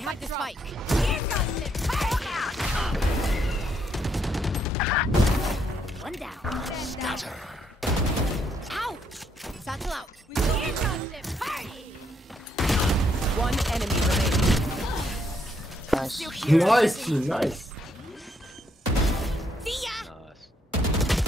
have the spike. One down. Scatter. Ouch! Satchel out. One enemy remaining. Nice. Nice team, nice. See ya!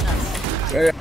Nice. Yeah,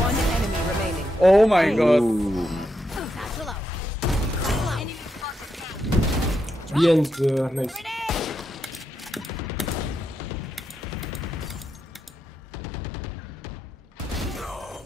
One enemy remaining. Oh my god. Satchel The end, uh, nice.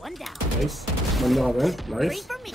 One down. Nice. One down, man. Nice. for me.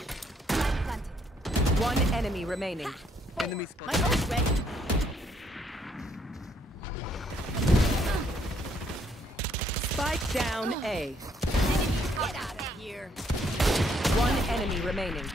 One enemy remaining. My ult's ready. Spike down A. Get out of here. One enemy remaining.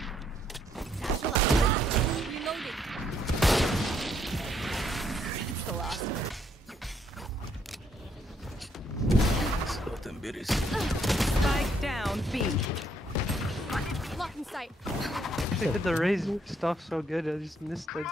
Satchel out. Reloading. Spike down B. Lock in sight. They did the Raze stuff so good, I just missed it.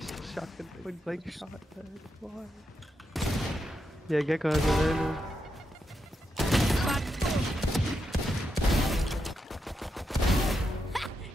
Just shotgun point blank shot. man. Why? Yeah, Gekko has a random.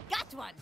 Got one.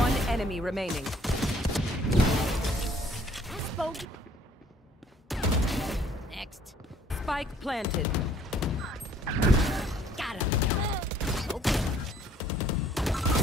One enemy remaining. That's Spike planted. Got him. Okay.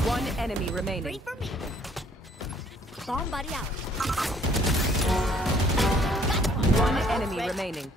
One enemy Three remaining. for me. Bomb buddy out. One enemy remaining.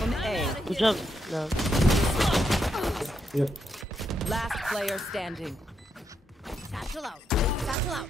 On A. Good job. No. Yep. Last player standing. Satchel out. Satchel out.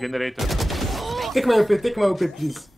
Generator. Take my OP, take my OP, please.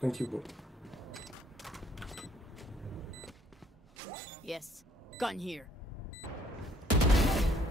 Thank you, bro. Yes. Gun here.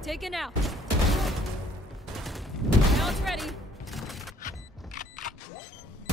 Taken out. Now it's ready.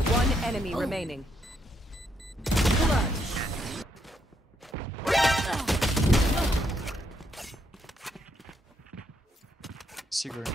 One enemy oh. remaining. Secret.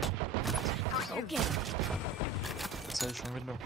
Okay. Sage from window.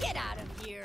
Get out of here.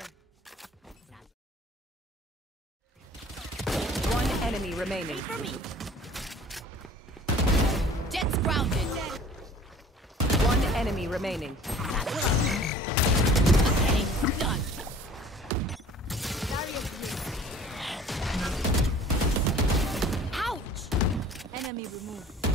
One enemy remaining. Jett's grounded. One enemy remaining.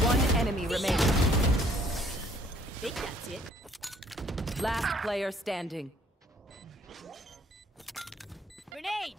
One enemy remaining. Think that's it. Last player standing. Grenade.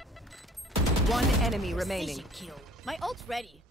One enemy remaining. Kill. My ult's ready.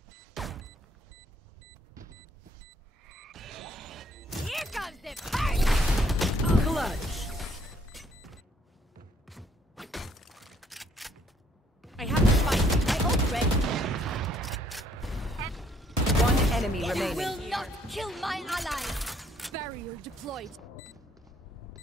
Enemy You remaining. will not kill my allies. Barrier deployed.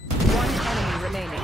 One enemy remaining.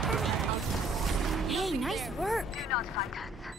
Hey, nice work. Do not fight us.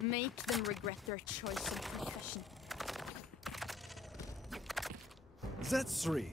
Make them regret their choice of profession. That's three.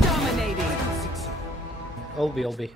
Dominating. LB, LB.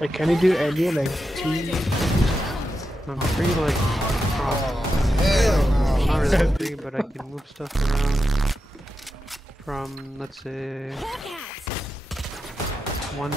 Like, can he do any like two? I'm free like. Um, not really free, but I can move stuff around from let's say 1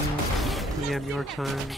p.m. your time.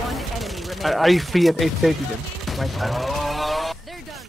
One enemy remaining. Are, are you free at 8:30 then? My time. They're done.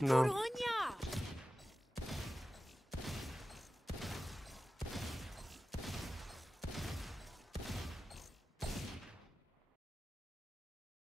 No. Put on